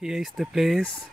Here is the place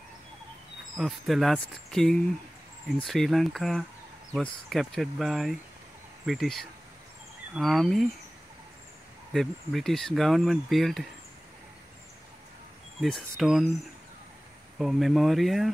of the last king in Sri Lanka was captured by British army. The British government built this stone for memorial.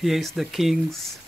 Here is the king's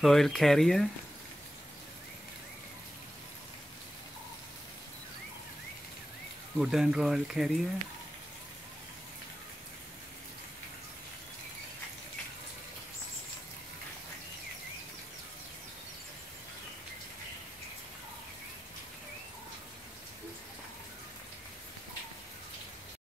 royal carrier. Wooden royal carrier.